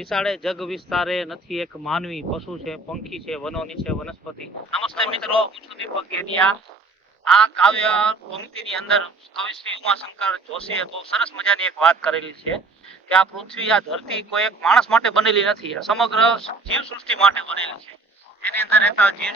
બેસાડે જગ વિસ્તારે નથી એક માનવી પશુ છે, પંખી છે, વનોની છે, વનસ્પતિ. નમસ્તે મિત્રો, હું છું દીપક ગેડિયા. આ કાવ્ય પંક્તિની અંદર કવિ શ્રી ઉમાશંકર જોશીએ બહુ સરસ મજાની એક વાત કરેલી છે કે આ પૃથ્વી, આ ધરતી કોઈ એક માણસ માટે બનેલી નથી સમગ્ર જીવ સૃષ્ટિ માટે બનેલી છે. એની અંદર રહેતા જીવ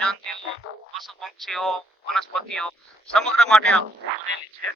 પશુ પંક્ષીઓ વનસ્પતિઓ સમગ્ર માટે બનેલી છે.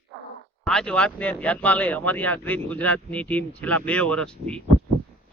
આ જ વાતને ધ્યાનમાં લઈ અમારી આ ગ્રીન ગુજરાતની ટીમ છેલ્લા બે વર્ષથી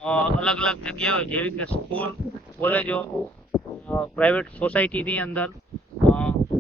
અલગ અલગ જગ્યાઓ, જેવી કે સ્કૂલ, કોલેજો પ્રાઇવેટ સોસાયટીની અંદર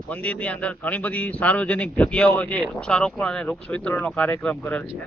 મંદિરની અંદર ઘણી બધી સાર્વજનિક જગ્યાઓ છે, વૃક્ષારોપણ અને વૃક્ષ વિતરણનો કાર્યક્રમ કરેલ છે.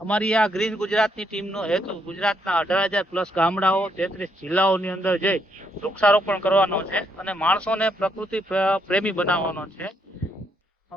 અમારી આ ગ્રીન ગુજરાતની ટીમનો હેતુ ગુજરાતના અઢાર હજાર પ્લસ ગામડાઓ, તેત્રીસ જિલ્લાઓની અંદર જઈ વૃક્ષારોપણ કરવાનો છે અને માણસોને પ્રકૃતિ પ્ર- પ્રેમી બનાવવાનો છે.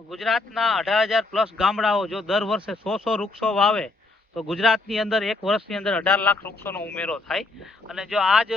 ગુજરાતના અઢાર હજાર પ્લસ ગામડાઓ જો દર વર્ષે સો સો વૃક્ષો વાવે તો ગુજરાતની અંદર એક વર્ષની અંદર અઢાર લાખ વૃક્ષોનો ઉમેરો થાય. અને જો આ જ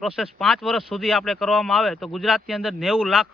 પ્રોસેસ પાંચ વર્ષ સુધી આપણે કરવામાં આવે તો ગુજરાતની અંદર નેવું લાખ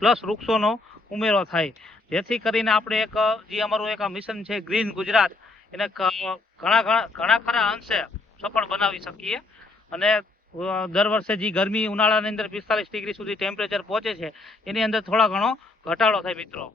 પ્લસ વૃક્ષોનો ઉમેરો થાય. જેથી કરીને આપણે એક, જે અમારું એક મિશન છે ગ્રીન ગુજરાત, એને ઘણા ઘણા ઘણા ખરા અંશે સફળ બનાવી શકીએ. અને દર વર્ષે જે ગરમી ઉનાળાની અંદર પિસ્તાલીસ ડિગ્રી સુધી ટેમ્પરેચર પહોંચે છે, એની અંદર થોડા ઘણો ઘટાડો થાય મિત્રો.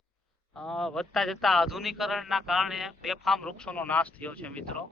વધતા જતા આધુનિકરણના કારણે બેફામ વૃક્ષોનો નાશ થયો છે મિત્રો.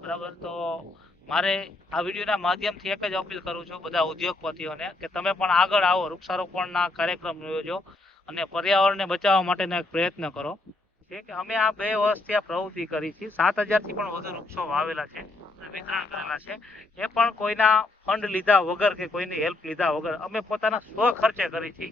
બરાબર? તો મારે આ વિડીયોના માધ્યમથી એક જ અપીલ કરું છું બધા ઉદ્યોગપતિઓને કે તમે પણ આગળ આવો, વૃક્ષારોપણના કાર્યક્રમ યોજો અને પર્યાવરણને બચાવવા માટેનો એક પ્રયત્ન કરો. છે? કે અમે આ બે વર્ષથી આ પ્રવૃત્તિ કરી છે સાત હજારથી પણ વધુ વૃક્ષો વાવેલા છે વિતરણ કરેલા છે. એ પણ કોઈના ફંડ લીધા વગર કે કોઈની હેલ્પ લીધા વગર અમે પોતાના સ્વ ખર્ચે કરી છે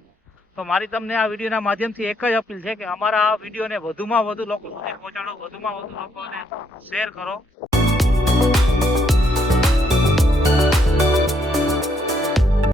તો મારી તમને આ વિડીયોના માધ્યમથી એક જ અપીલ છે કે અમારા આ વિડીયોને વધુમાં વધુ લોકો સુધી પહોંચાડો, વધુમાં વધુ લોકોને શેર કરો.